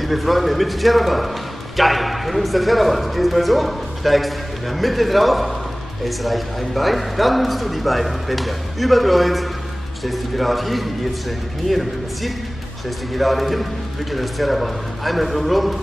liebe Freunde, mit Terraband. Geil! Du nimmst der Terraband. Gehst mal so, steigst in der Mitte drauf, es reicht ein Bein, dann nimmst du die beiden Bänder über Kreuz, stellst die gerade hier, die jetzt schnell die Knie, damit man sieht, stellst die gerade hin, wickel das Terraband einmal drumherum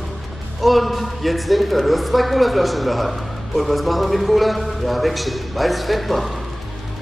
und jetzt denk dran, du hast zwei Colaflaschen in der Hand. Und was machen wir mit Cola? Ja, wegschicken, weil es Fett macht.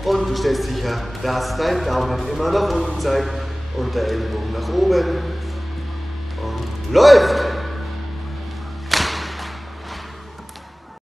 Und du stellst sicher, dass dein Daumen immer nach unten zeigt und der Ellenbogen nach oben. Läuft!